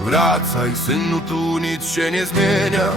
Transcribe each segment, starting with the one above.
Wracaj synu, tu nic się nie zmienia.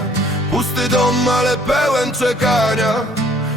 Pusty dom, ale pełen czekania.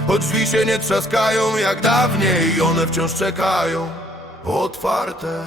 Choć drzwi się nie trzaskają jak dawniej One wciąż czekają. Otwarte.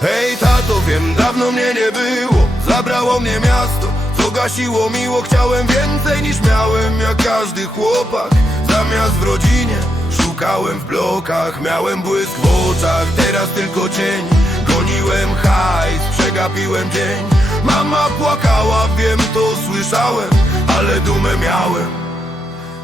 Hej tato, wiem, dawno mnie nie było. Zabrało mnie miasto, co gasiło miło. Chciałem więcej niż miałem, jak każdy chłopak. Zamiast w rodzinie, szukałem w blokach. Miałem błysk w oczach, teraz tylko cień Goniłem hajs, przegapiłem dzień. Mama płakała, wiem, to słyszałem Ale dumę miałem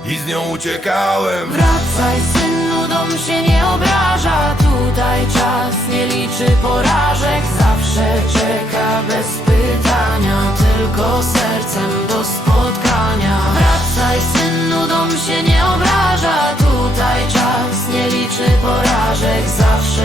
i z nią uciekałem. Wracaj synu, dom się nie obraża. Tutaj czas nie liczy porażek. Zawsze czeka bez pytania Tylko sercem do spotkania. Wracaj synu, dom się nie obraża. Tutaj czas nie liczy porażek. Zawsze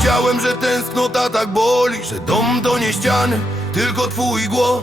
wiedziałem, że tęsknota tak boli Że dom to nie ściany, tylko twój głos.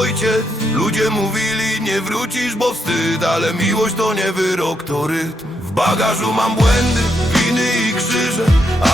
Ojciec, ludzie mówili nie wrócisz, bo wstyd Ale miłość to nie wyrok, to rytm. W bagażu mam błędy, winy i krzyże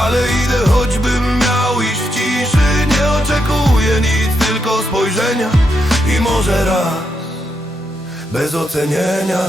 Ale idę choćbym miał iść w ciszy. Nie oczekuję nic, tylko spojrzenia I może raz, bez ocenienia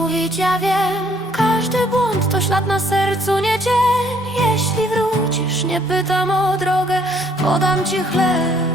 mówić, ja wiem Każdy błąd to ślad na sercu, nie dzień. Jeśli wrócisz, nie pytam o drogę Podam ci chleb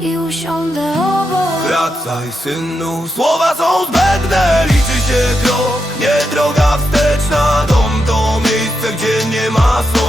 i usiądę obok. Wracaj synu, słowa są zbędne. Liczy się krok, nie droga wsteczna. Dom to miejsce, gdzie nie ma sądu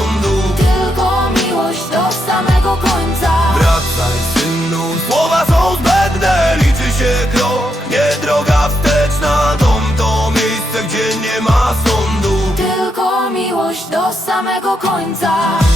miłość do samego końca